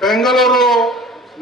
ಬೆಂಗಳೂರು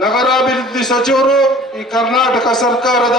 ನಗರಾಭಿವೃದ್ಧಿ ಸಚಿವರು ಈ ಕರ್ನಾಟಕ ಸರ್ಕಾರದ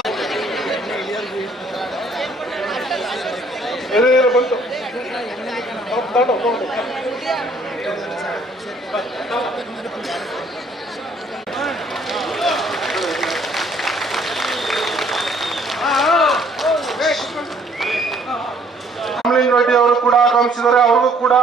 ರೆಡ್ಡಿ ಅವರು ಕೂಡ ಆಗಮಿಸಿದರೆ ಅವರಿಗೂ ಕೂಡ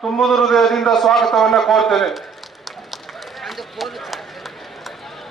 ತುಂಬುದು ಹೃದಯದಿಂದ ಸ್ವಾಗತವನ್ನ ಕೋರ್ತೇನೆ.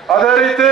ಅದೇ ರೀತಿ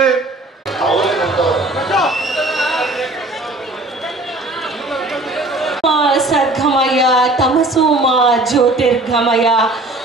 ಸದ್ಗಮಯ ತಮಸೋಮ ಜ್ಯೋತಿರ್ಗಮಯ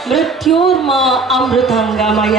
ಮೃತ್ಯೋರ್ಮ ಅಮೃತಂಗಮಯ.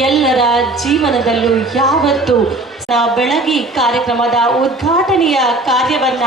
ಎಲ್ಲರ ಜೀವನದಲ್ಲೂ ಯಾವತ್ತು ಸ- ಬೆಳಗಿ ಕಾರ್ಯಕ್ರಮದ ಉದ್ಘಾಟನೆಯ ಕಾರ್ಯವನ್ನ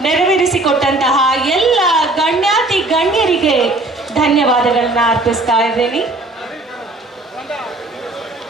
ನೆರವೇರಿಸಿಕೊಟ್ಟಂತಹ ಎಲ್ಲ ಗಣ್ಯಾತಿ ಗಣ್ಯರಿಗೆ ಧನ್ಯವಾದಗಳನ್ನ ಅರ್ಪಿಸ್ತಾ ಇದ್ದೇನೆ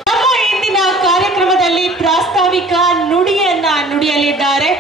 ನಮ್ಮ ಇಂದಿನ ಕಾರ್ಯಕ್ರಮದಲ್ಲಿ ಪ್ರಾಸ್ತಾವಿಕ ನುಡಿಯನ್ನ ನುಡಿಯಲಿದ್ದಾರೆ.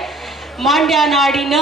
ಮಂಡ್ಯ ನಾಡಿನ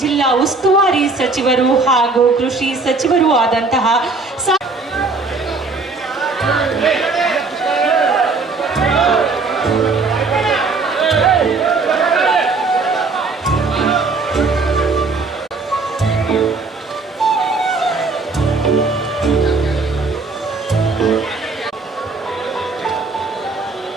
ಜಿಲ್ಲಾ ಉಸ್ತುವಾರಿ ಸಚಿವರು ಹಾಗೂ ಕೃಷಿ ಸಚಿವರು ಆದಂತಹ